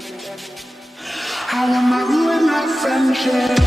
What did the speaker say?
How am I ruining my friendship?